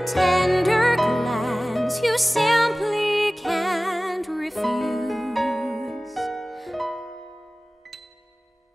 a tender glance you simply can't refuse.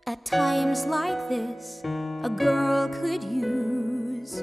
At times like this, a girl could use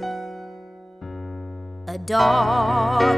a dog,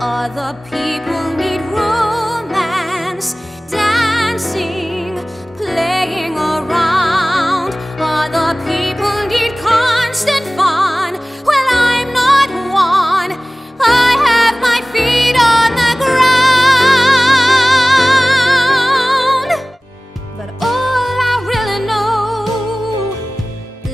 other people.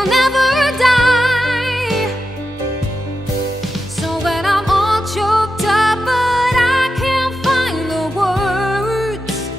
Will never die. So when I'm all choked up, but I can't find the words.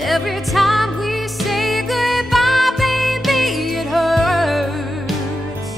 Every time we say goodbye, baby, it hurts.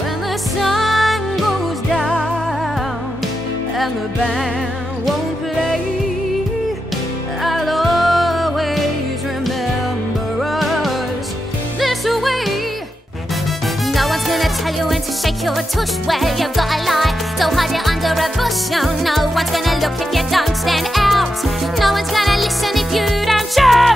When the sun goes down and the band won't play, tell you when to shake your tush. Well, you've got a lie, so